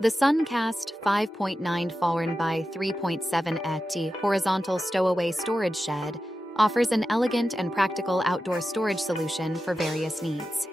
The Suncast 5.9 Foreign by 3.7 ET horizontal stowaway storage shed offers an elegant and practical outdoor storage solution for various needs.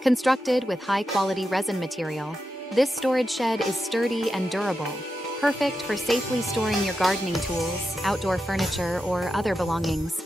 Constructed with high quality resin material, this storage shed is sturdy and durable, perfect for safely storing your gardening tools, outdoor furniture, or other belongings.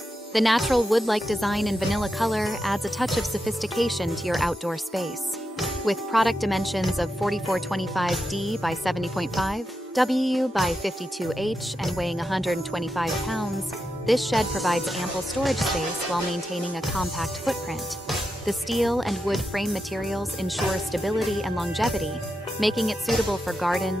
The natural wood like design in vanilla color adds a touch of sophistication to your outdoor space. With product dimensions of 4425D by 70.5, W by 52H, and weighing 125 pounds, this shed provides ample storage space while maintaining a compact footprint. The steel and wood frame materials ensure stability and longevity, making it suitable for garden,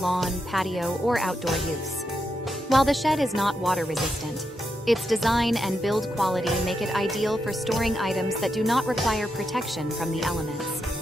lawn, patio, or outdoor use. While the shed is not water resistant, its design and build quality make it ideal for storing items that do not require protection from the elements.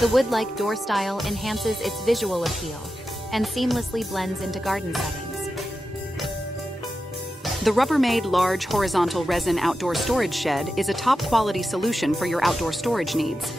The wood-like door style enhances its visual appeal and seamlessly blends into garden settings. The Rubbermaid Large Horizontal Resin Outdoor Storage Shed is a top-quality solution for your outdoor storage needs.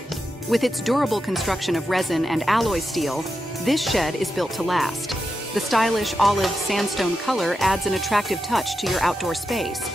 With its durable construction of resin and alloy steel, this shed is built to last. The stylish olive sandstone color adds an attractive touch to your outdoor space.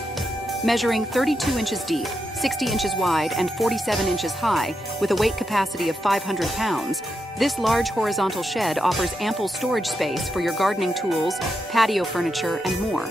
Measuring 32 inches deep, 60 inches wide, and 47 inches high, with a weight capacity of 500 pounds, this large horizontal shed offers ample storage space for your gardening tools, patio furniture, and more.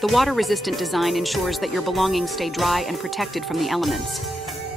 The water resistant design ensures that your belongings stay dry and protected from the elements.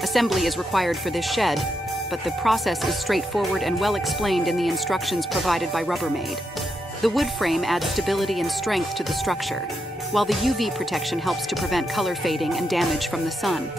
Assembly is required for this shed, but the process is straightforward and well explained in the instructions provided by Rubbermaid. The wood frame adds stability and strength to the structure, while the UV protection helps to prevent color fading and damage from the sun.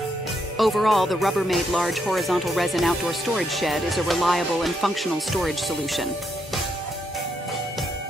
Overall, the Rubbermaid Large Horizontal Resin Outdoor Storage Shed is a reliable and functional storage solution.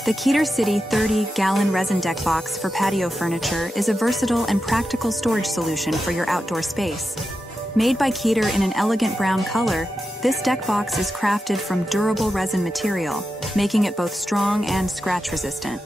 The Keter City 30 gallon resin deck box for patio furniture is a versatile and practical storage solution for your outdoor space. Made by Keter in an elegant brown color, this deck box is crafted from durable resin material, making it both strong and scratch resistant.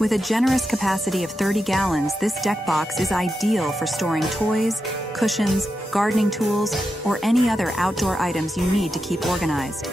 With a generous capacity of 30 gallons, this deck box is ideal for storing toys, cushions, gardening tools, or any other outdoor items you need to keep organized.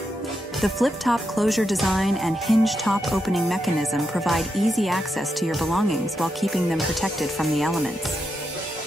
The flip-top closure design and hinge top opening mechanism provide easy access to your belongings while keeping them protected from the elements.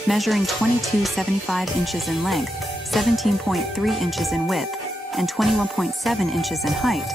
Measuring 22.75 inches in length, 17.3 inches in width, and 21.7 inches in height,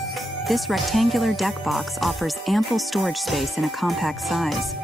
this rectangular deck box offers ample storage space in a compact size.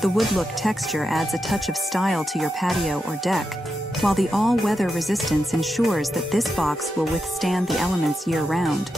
The wood look texture adds a touch of style to your patio or deck, while the all-weather resistance ensures that this box will withstand the elements year-round.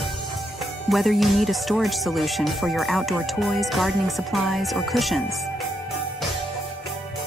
Whether you need a storage solution for your outdoor toys, gardening supplies, or cushions,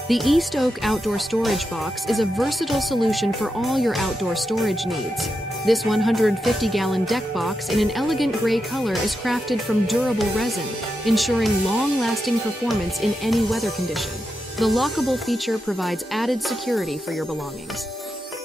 the East Oak Outdoor Storage Box is a versatile solution for all your outdoor storage needs. This 150 gallon deck box in an elegant gray color is crafted from durable resin, ensuring long lasting performance in any weather condition. The lockable feature provides added security for your belongings.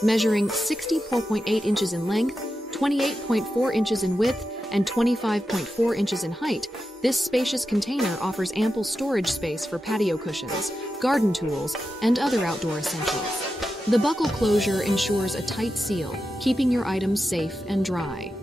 Measuring 64.8 inches in length, 28.4 inches in width, and 25.4 inches in height, this spacious container offers ample storage space for patio cushions, garden tools, and other outdoor essentials. The buckle closure ensures a tight seal, keeping your items safe and dry.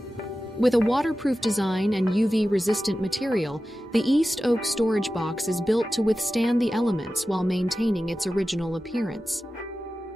With a waterproof design and UV resistant material, the East Oak storage box is built to withstand the elements while maintaining its original appearance.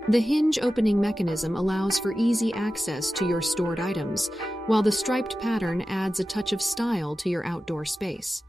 The hinge opening mechanism allows for easy access to your stored items, while the striped pattern adds a touch of style to your outdoor space.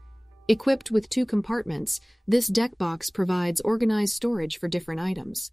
Equipped with two compartments, this deck box provides organized storage for different items.